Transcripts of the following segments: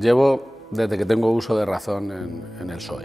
Llevo desde que tengo uso de razón en, el PSOE.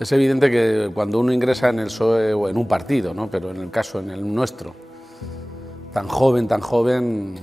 Es evidente que cuando uno ingresa en el PSOE o en un partido, ¿no? pero en el caso, en el nuestro, tan joven, tan joven,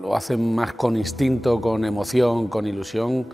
lo hace más con instinto, con emoción, con ilusión,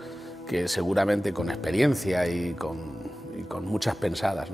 que seguramente con experiencia y con, muchas pensadas.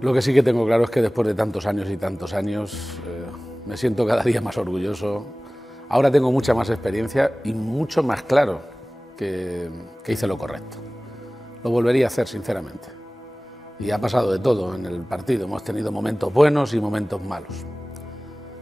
Lo que sí que tengo claro es que después de tantos años y tantos años eh, me siento cada día más orgulloso. Ahora tengo mucha más experiencia y mucho más claro que, hice lo correcto. Lo volvería a hacer, sinceramente. Y ha pasado de todo en el partido. Hemos tenido momentos buenos y momentos malos.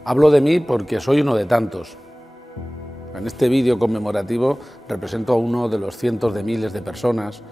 Hablo de mí porque soy uno de tantos. En este vídeo conmemorativo represento a uno de los cientos de miles de personas,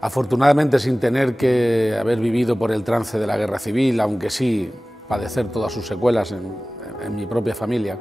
afortunadamente sin tener que haber vivido por el trance de la guerra civil, aunque sí padecer todas sus secuelas en, mi propia familia.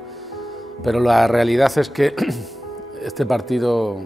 Pero la realidad es que este partido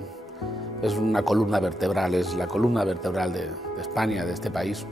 es una columna vertebral, es la columna vertebral de, España, de este país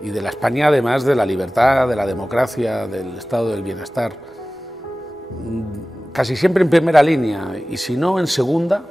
y de la España además de la libertad, de la democracia, del estado del bienestar. Casi siempre en primera línea y si no en segunda,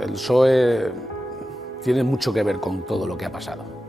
el PSOE tiene mucho que ver con todo lo que ha pasado.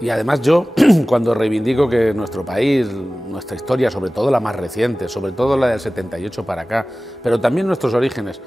Y además yo, cuando reivindico que nuestro país, nuestra historia, sobre todo la más reciente, sobre todo la del 78 para acá, pero también nuestros orígenes,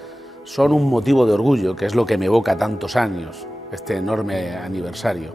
son un motivo de orgullo, que es lo que me evoca tantos años, este enorme aniversario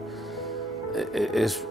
es,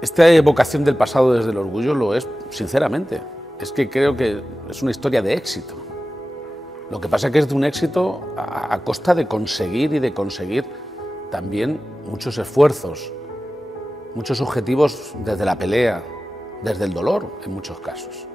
esta evocación del pasado desde el orgullo lo es, sinceramente. Es que creo que es una historia de éxito. Lo que pasa es que es de un éxito a, costa de conseguir y de conseguir también muchos esfuerzos, muchos objetivos desde la pelea, desde el dolor en muchos casos.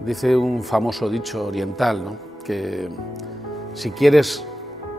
Dice un famoso dicho oriental que si quieres,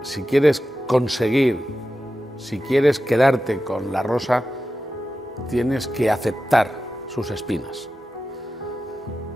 si quieres conseguir si quieres quedarte con la rosa, tienes que aceptar sus espinas.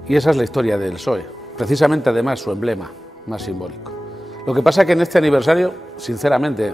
Y esa es la historia del PSOE, precisamente además su emblema más simbólico. Lo que pasa es que en este aniversario, sinceramente,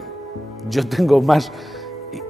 yo tengo más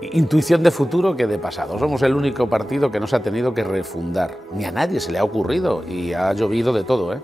intuición de futuro que de pasado. Somos el único partido que no se ha tenido que refundar. Ni a nadie se le ha ocurrido y ha llovido de todo. ¿eh?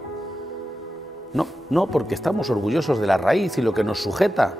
No, no, porque estamos orgullosos de la raíz y lo que nos sujeta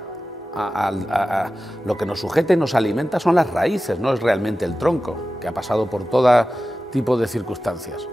a, lo que nos sujeta y nos alimenta son las raíces, no es realmente el tronco, que ha pasado por todo tipo de circunstancias.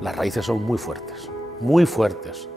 Las raíces son muy fuertes, muy fuertes.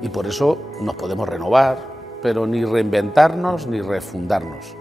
Y por eso nos podemos renovar, pero ni reinventarnos ni refundarnos.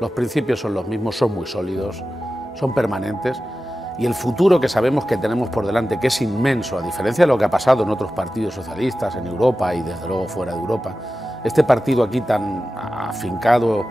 Los principios son los mismos, son muy sólidos, son permanentes. Y el futuro que sabemos que tenemos por delante, que es inmenso, a diferencia de lo que ha pasado en otros partidos socialistas, en Europa y desde luego fuera de Europa, este partido aquí tan afincado,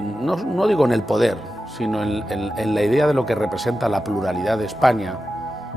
no, digo en el poder, sino en, la idea de lo que representa la pluralidad de España,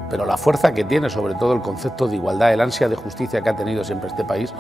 pero la fuerza que tiene, sobre todo el concepto de igualdad, el ansia de justicia que ha tenido siempre este país,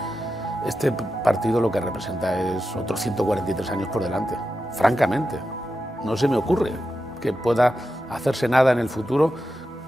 este partido lo que representa es otros 143 años por delante, francamente. No se me ocurre que pueda hacerse nada en el futuro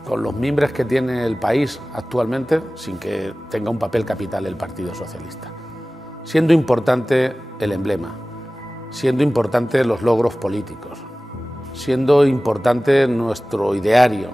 con los mimbres que tiene el país actualmente sin que tenga un papel capital el Partido Socialista siendo importante el emblema, siendo importante los logros políticos, siendo importante nuestro ideario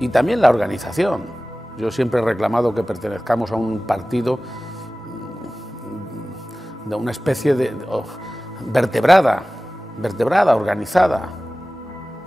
y también la organización. Yo siempre he reclamado que pertenezcamos a un partido de una especie de vertebrada, vertebrada, organizada,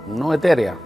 no etérea,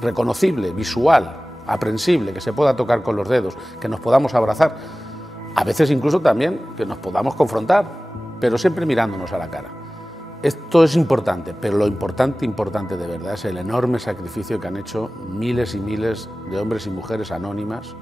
reconocible, visual, aprensible, que se pueda tocar con los dedos, que nos podamos abrazar a veces incluso también que nos podamos confrontar, pero siempre mirándonos a la cara. Esto es importante, pero lo importante, importante de verdad es el enorme sacrificio que han hecho miles y miles de hombres y mujeres anónimas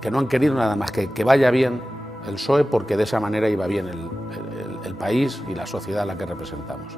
que no han querido nada más que que vaya bien el PSOE porque de esa manera iba bien el, país y la sociedad a la que representamos.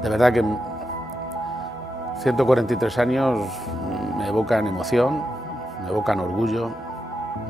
De verdad que 143 años me evocan emoción, me evocan orgullo,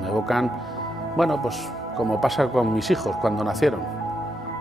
me evocan bueno, pues como pasa con mis hijos cuando nacieron,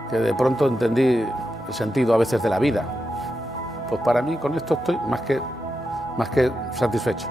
que de pronto entendí el sentido a veces de la vida. Pues para mí con esto estoy más que, más que satisfecho.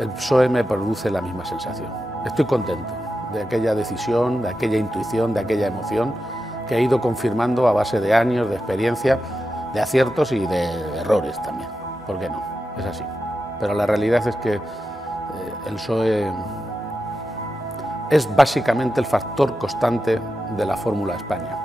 El PSOE me produce la misma sensación. Estoy contento de aquella decisión, de aquella intuición, de aquella emoción que he ido confirmando a base de años, de experiencia, de aciertos y de errores también. ¿Por qué no? Es así. Pero la realidad es que eh, el PSOE es básicamente el factor constante de la Fórmula España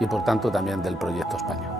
y por tanto también del proyecto España.